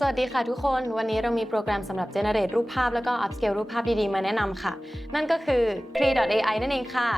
สวัสดีค่ะทุกคน วันนี้เรามีโปรแกรมสำหรับ generate รูปภาพแล้วก็ upscale รูปภาพดีๆ มาแนะนำค่ะ นั่นก็คือ Cree.ai นั่นเองค่ะ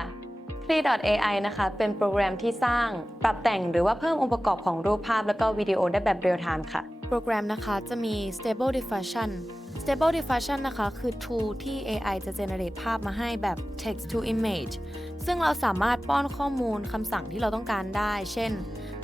Cree.ai นะคะ เป็นโปรแกรมที่สร้าง ปรับแต่งหรือว่าเพิ่มองค์ประกอบของรูปภาพแล้วก็วิดีโอได้แบบเรียลไทม์ค่ะ โปรแกรมนะคะจะมี Stable Diffusion Stable Diffusion นะคะ คือ tool ที่ AI จะ generate ภาพมาให้แบบ text to image ซึ่งเราสามารถป้อนข้อมูลคำสั่งที่เราต้องการได้ เช่น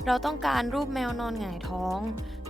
เราต้องการรูปแมวนอนหงายท้อง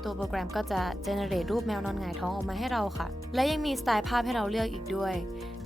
ตัวโปรแกรมก็จะ generate รูปแมวนอนหงายท้องออกมาให้เราค่ะ และยังมีสไตล์ภาพให้เราเลือกอีกด้วย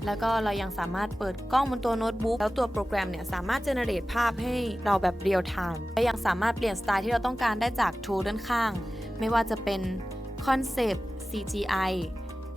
แล้วก็เรายังสามารถเปิดกล้องบนตัวโน้ตบุ๊ก แล้วตัวโปรแกรมเนี่ยสามารถ generate ภาพให้เราแบบ real time และยังสามารถเปลี่ยนสไตล์ที่เราต้องการได้จาก tool ด้านข้าง ไม่ว่าจะเป็น Concept CGI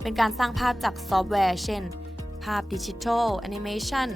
เป็นการสร้างภาพจากซอฟต์แวร์ เช่น ภาพดิจิทัลแอนิเมชัน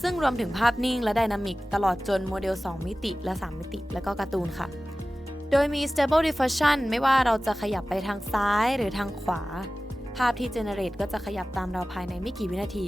ซึ่งรวมถึงภาพนิ่งและไดนามิกตลอดจนโมเดล 2 มิติและ 3 มิติ และก็การ์ตูนค่ะ โดยมี Stable Diffusion ไม่ว่าเราจะขยับไปทางซ้ายหรือทางขวา ภาพที่ generate ก็จะขยับตามเราภายในไม่กี่วินาที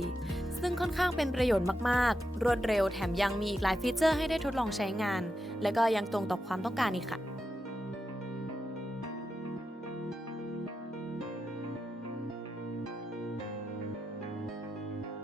ซึ่งค่อนข้างเป็นประโยชน์มากๆ รวดเร็วแถมยังมีอีกหลายฟีเจอร์ให้ได้ทดลองใช้งาน และก็ยังตรงต่อความต้องการอีกค่ะ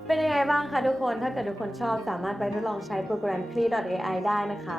เป็นยังไงบ้างคะทุกคน ถ้าเกิดทุกคนชอบสามารถไปทดลองใช้โปรแกรม Cree.ai ได้นะคะ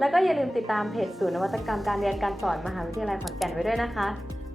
แล้วก็อย่าลืมติดตามเพจศูนย์นวัตกรรมการเรียนการสอนมหาวิทยาลัยขอนแก่นไว้ด้วยนะคะ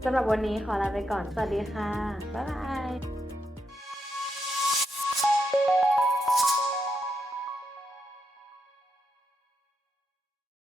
สำหรับวันนี้ขอลาไปก่อน สวัสดีค่ะ บ๊ายบาย